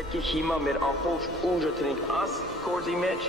պետք է հիմա մեր ամբողջ ուժը տնենք աս կորձի մեջ,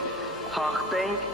հաղթենք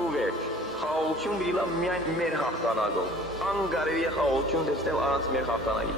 ու վերջ։ Խաղաղություն բիլա միայն մեր հաղթանակով։ Անկարելի է խաղաղություն տեսնել առանց մեր հաղթանակի։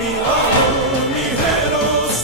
Mi amor, mi heros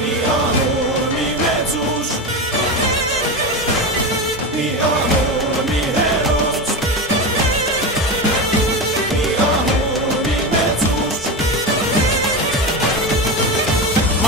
Mi amor, mi mețuș Mi amor, mi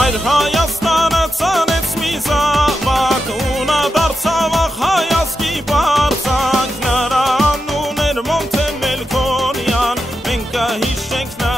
Մայր Հայաստանը ցանեց մի զավակ ու նա դարձավ ախ հայազգի բարձանք նրան ուներ Մոնթե Մելքոնյան մենք կհիշենք նրան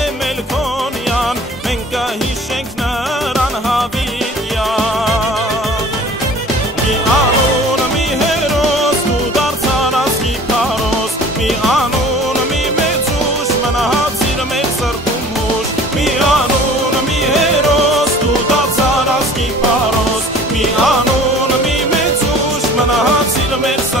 lips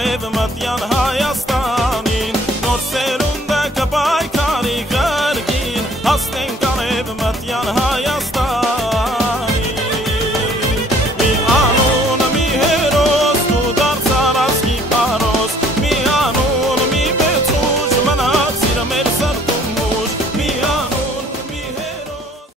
Եվ մտյան Հայաստանին Նոր սերունդը կպայքարի գրգին Հասնենք արև մտյան Հայաստանին